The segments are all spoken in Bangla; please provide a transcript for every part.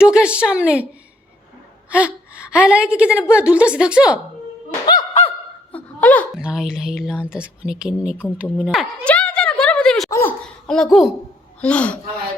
চোখের সামনে। হ্যাঁ হ্যাঁ লাগে কি কি জানে বুয়া দুলতেছে দেখছ? আল্লাহ। লা ইলাহা ইল্লা আনতা সুবহানাকা ইন্নী কুনতু গরম দিবি আল্লাহ আল্লাহ গো আল্লাহ।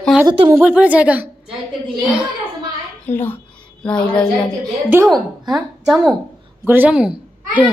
মা হাতে মোবাইল পড়ে জায়গা। যাইতে দিলে। আল্লাহ লা ইলাহা ইল্লা দেহ হ্যাঁ জামু ঘরে জামু দেহ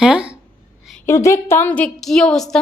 হ্যাঁ? একটু দেখতাম যে কি অবস্থা।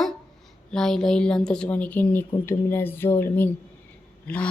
লা ইলাহা ইল্লা আনতা সুবহানাকা ইন্নী কুনতু মিনাজ জালিমিন। লা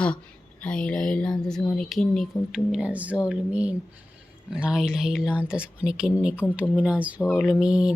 ইলাহা ইল্লা আনতা সুবহানাকা ইন্নী কুনতু মিনাজ জালিমিন লা ইলাহা ইল্লা আনতা সুবহানাকা ইন্নী কুনতু মিনাজ জালিমিন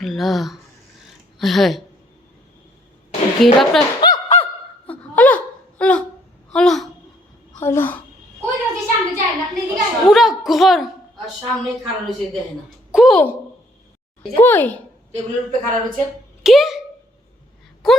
আল্লাহ আয় হায় গেট আপনার আল্লাহ আল্লাহ সামনে। পুরা ঘর খাড়া রয়েছে দেখে না কো কই টেবিলের উপরে খাড়া রয়েছে কে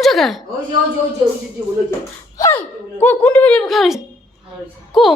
জায়গায়? ওই যে ওই যে ওই যে ওই যে ওই যে। ওই কো কোন টেবিলে খাওয়া হয়েছে? খাড়া রয়েছে কো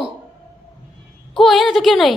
কো এনে তো কেউ নাই।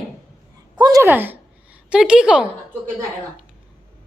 কোন জায়গায়? তুমি কি কও?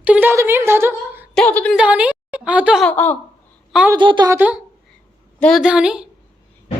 তুমি দাও তো মিম দাও তো। দাও তো তুমি দাও নি আও তো আও আও আও তো দাও তো হাও তো। দাও তো দাও। নি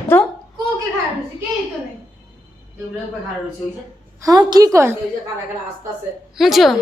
তো কোকে খারাপ হয়েছে? কে তো নেই? টেবিলের উপরে খাড়া ওই যে। হ্যাঁ কি কয়? ওই যে খাড়া আস্তে আস্তে?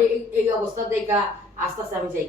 এই- এই অবস্থা দেখা আস্তে আস্তে আমি যাই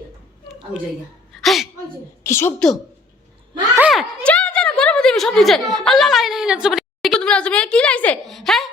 আমি যাই না হ্যাঁ কি শব্দ? হ্যাঁ জানা জানা গরম দিবি শব্দ যায় আল্লাহ লাই নাই না তুমি তুমি কি লাইছে? হ্যাঁ?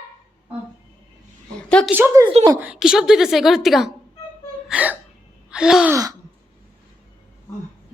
তো কি শব্দ দিছে তুমি? কি শব্দ দিতেছে ঘরের থেকে? আল্লাহ।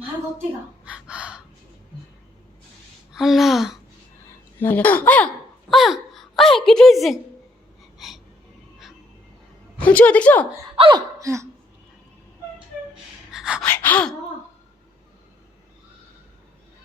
মার ঘর থেকে। আল্লাহ। আয়া আয়া আয়া কি হয়েছে শুনছো দেখছ? আল্লাহ। আল্লাহ হ্যাঁ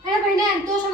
হ্যাঁ ভাই না তোর সামনে যাই না ডর লাগে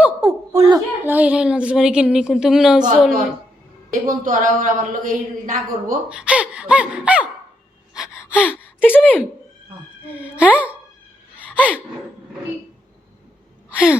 ও ও আল্লাহ লা ইলাহা ইল্লাল্লাহ তোমার কিন্নি কুনতু মিনাজ জালিমিন এবং তো আর আমার লোক এই না করব। হ্যাঁ দেখছ মিম হ্যাঁ হ্যাঁ হ্যাঁ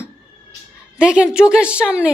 দেখেন চোখের সামনে।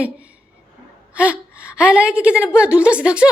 হ্যাঁ হ্যাঁ লাগে কি জানে বুয়া দুলতেছে দেখছ?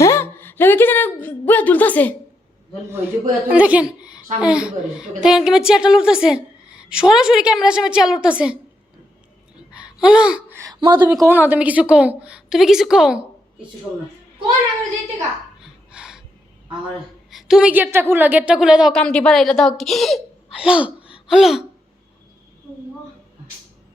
হ্যাঁ লাগে কি জানে বুয়া দুলতেছে। দেখেন দিকে দেখেন কি চেয়ারটা লড়তেছে। সরাসরি ক্যামেরার সামনে চেয়ার লড়তেছে আল্লাহ মা তুমি কও না তুমি কিছু কও। তুমি কিছু কও? কিছু কম না। কোন আমরা যেতে গা। আমার তুমি গেটটা খুললা গেটটা খুলে দাও কামটি বাড়াইলে দাও। কি আল্লাহ আল্লাহ।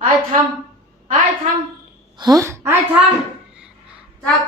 আয় থাম আয় থাম। হ্যাঁ? আয় থাম। থাক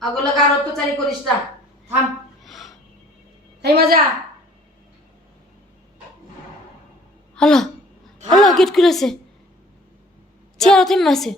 আগলে কার অত্যাচারী করিস না। থাম। তাই মজা আল্লাহ আল্লাহ গেট খুলেছে চেয়ার থেমে আছে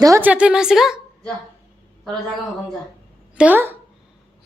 দেখো চেয়ার থেমে আছে গা দেখো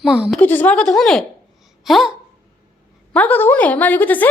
মা কইতেছে মার কথা শুনে হ্যাঁ মার কথা শুনে মার কইতেছে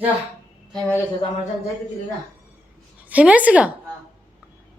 যা হয়ে গেছে আমার যাইতে দিলি না থেমে আছে গা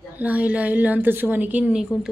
যা। লা ইলাহা ইল্লা আনতা সুবহানাকা ইন্নী কুনতু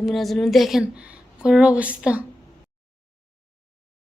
দেখেন ঘরের অবস্থা